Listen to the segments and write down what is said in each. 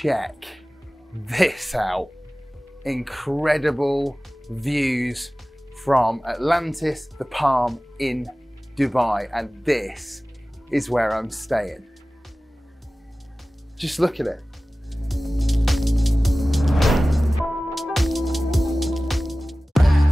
check this out. Incredible views from Atlantis, the Palm in Dubai. And this is where I'm staying. Just look at it.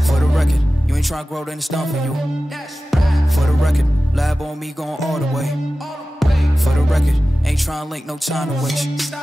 For the record, you ain't trying to grow, then it's for you. For the record, lab on me going all the way. For the record, ain't trying to link, no time to waste.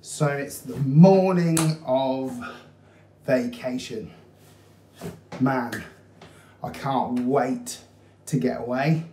So it's the morning of vacation. Man, I can't wait to get away.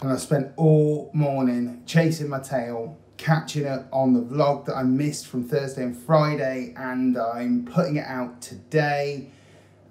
And I spent all morning chasing my tail, catching up on the vlog that I missed from Thursday and Friday, and I'm putting it out today.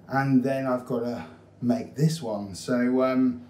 And then I've got to make this one. So, um,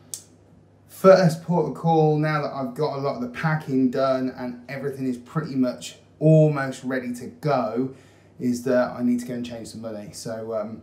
first port of call now that I've got a lot of the packing done and everything is pretty much almost ready to go is that I need to go and change some money. So um,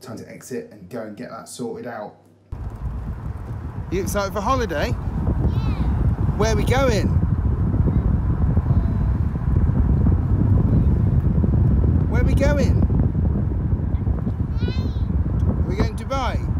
time to exit and go and get that sorted out. You excited for holiday? Yeah. Where are we going? Where are we going? Are we going to Dubai?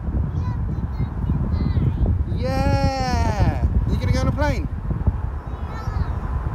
Yeah! You gonna go on a plane?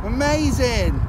Amazing!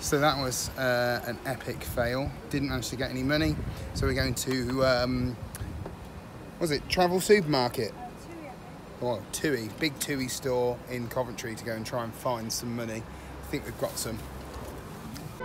So that was uh, an epic fail. Didn't manage to get any money. So we're going to, um, what was it, Travel Supermarket? Or Tui, big Tui store in Coventry to go and try and find some money. I think we've got some.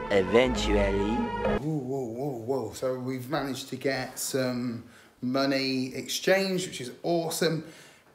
Eventually, Whoa, whoa, whoa, whoa. So we've managed to get some money exchanged, which is awesome.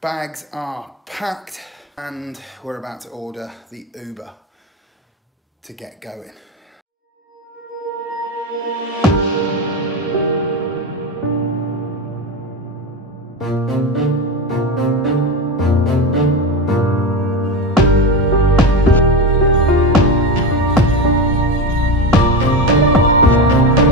Bags are packed and we're about to order the Uber to get going.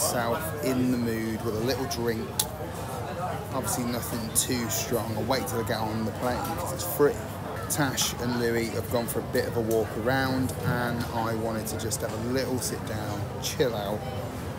Myself in the mood with a little drink. Obviously nothing too strong. I'll wait till I get on the plane because it's free. Tash and Louis have gone for a bit of a walk around and I wanted to just have a little sit down, chill out.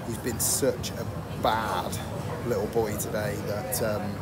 He's been such a bad little boy today that um,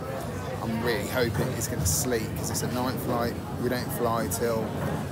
I'm really hoping he's going to sleep because it's a night flight. We don't fly till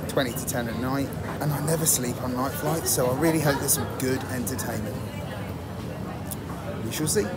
20 to 10 at night, and I never sleep on night flights, so I really hope there's some good entertainment. We shall see.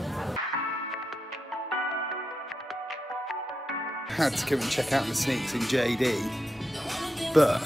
Had to come and check out the sneaks in JD, but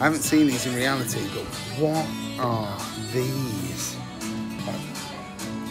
I haven't seen these in reality. But what are these?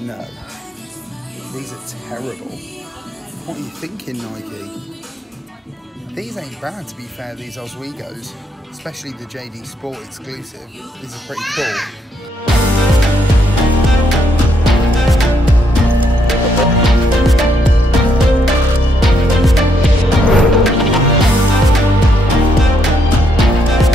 No, these are terrible. What are you thinking, Nike? These ain't bad, to be fair, these Oswegos. Especially the JD Sport exclusive. These are pretty cool.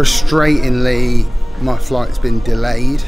Frustratingly, my flight's been delayed,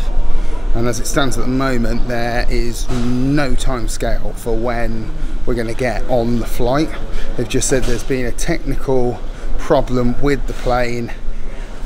and as it stands at the moment, there is no time scale for when we're going to get on the flight. They've just said there's been a technical problem with the plane,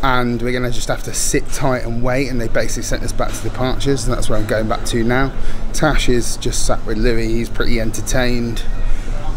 and we're going to just have to sit tight and wait. And they basically sent us back to departures, and that's where I'm going back to now. Tash is just sat with Louis, he's pretty entertained,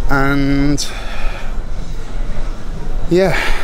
and yeah,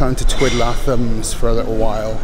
time to twiddle our thumbs for a little while.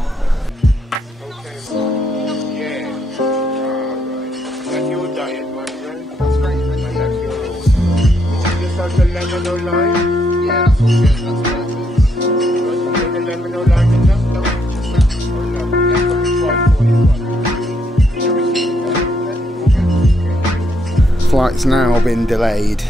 Flight's now been delayed,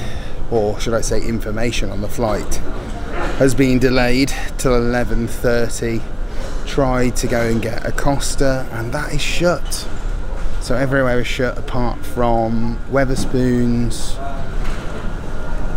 or should I say information on the flight has been delayed till 11.30. Tried to go and get a Costa and that is shut. So everywhere is shut apart from Wetherspoons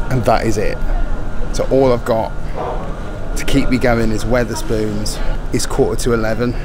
and that is it. So all I've got to keep me going is Wetherspoons. It's quarter to 11.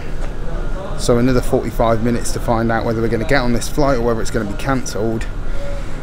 So another 45 minutes to find out whether we're going to get on this flight or whether it's going to be cancelled.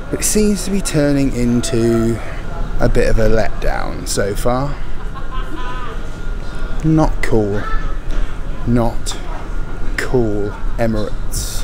But it seems to be turning into a bit of a letdown so far. Not cool. Not cool, Emirates.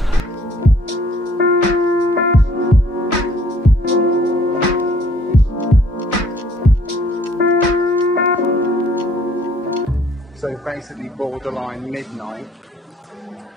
So basically borderline midnight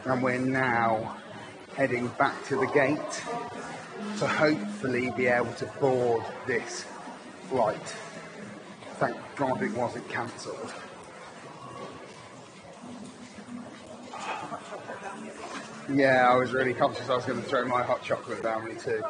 and we're now heading back to the gate to hopefully be able to board this flight. Thank God it wasn't cancelled. Yeah, I was really conscious I was going to throw my hot chocolate down me too.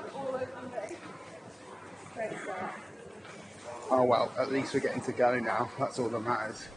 Oh well, at least we're getting to go now. That's all that matters.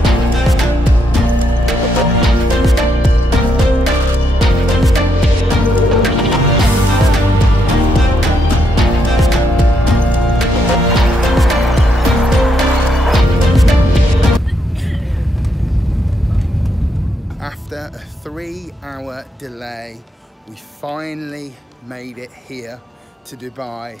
Three hour delay, we finally made it here to Dubai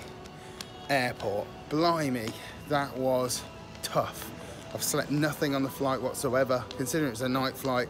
airport. Blimey, that was tough. I've slept nothing on the flight whatsoever. Considering it's a night flight,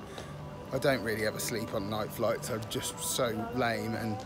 I don't really ever sleep on night flights. I'm just so lame and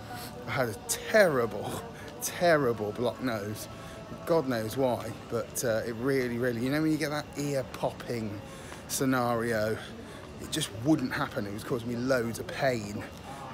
I had a terrible, terrible block nose. God knows why, but uh, it really, really, you know when you get that ear popping scenario, it just wouldn't happen. It was causing me loads of pain.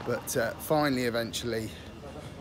But uh, finally, eventually,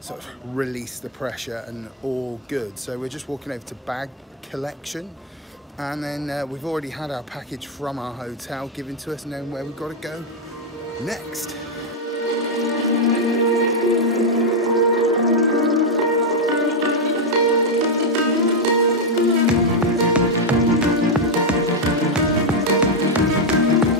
sort of released the pressure and all good. So we're just walking over to bag collection. And then uh, we've already had our package from our hotel given to us, knowing where we've got to go next.